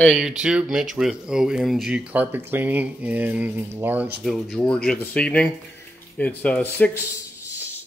Hey YouTube, Mitch with OMG Carpet Cleaning in Lawrenceville, Georgia this evening. It's uh, 6,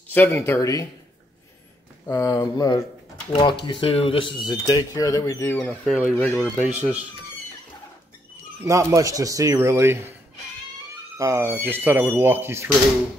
7.30. Um, I'm going to walk you through, this is a daycare that we do on a fairly regular basis. Not much to see really. Uh, just thought I would walk you through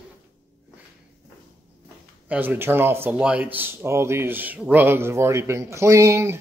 as we turn off the lights. All these rugs have already been cleaned.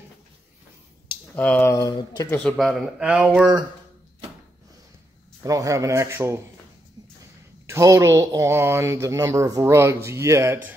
Uh, took us about an hour. I don't have an actual total on the number of rugs yet,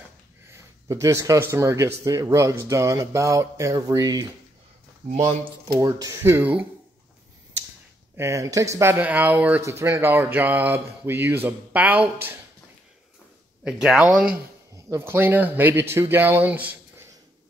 but this customer gets the rugs done about every month or two. And takes about an hour. It's a $300 job. We use about a gallon of cleaner, maybe two gallons,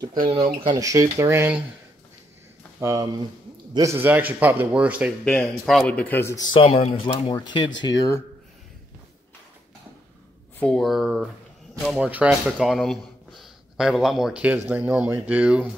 depending on what kind of shape they're in. Um, this is actually probably the worst they've been, probably because it's summer and there's a lot more kids here for a lot more traffic on them. I have a lot more kids than they normally do.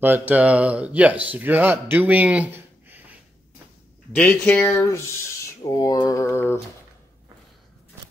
But uh, yes, if you're not doing daycares or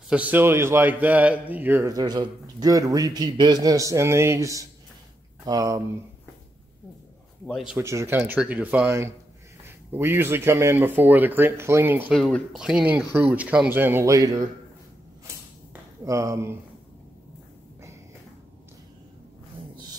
facilities like that, there's a good repeat business in these. Um, light switches are kind of tricky to find. We usually come in before the cleaning crew, cleaning crew which comes in later. Um,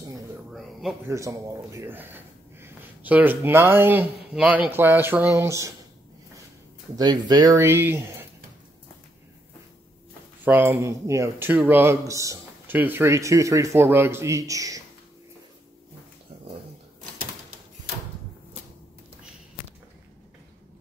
room. Oh, here's on the wall over here. So there's nine, nine classrooms. They vary from, you know, two rugs, two to three, two, three to four rugs each.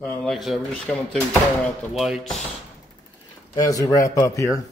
Uh, like I said, we're just coming through, turning out the lights as we wrap up here.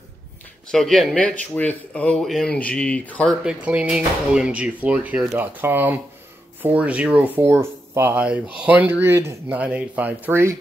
So again, Mitch with OMG Carpet Cleaning, omgfloorcare.com, 404 500 9853.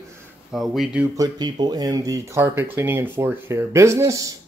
Uh, we do put people in the carpet cleaning and floor care business.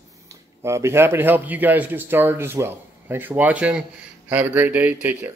Uh, be happy to help you guys get started as well. Thanks for watching. Have a great day. Take care.